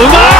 음악!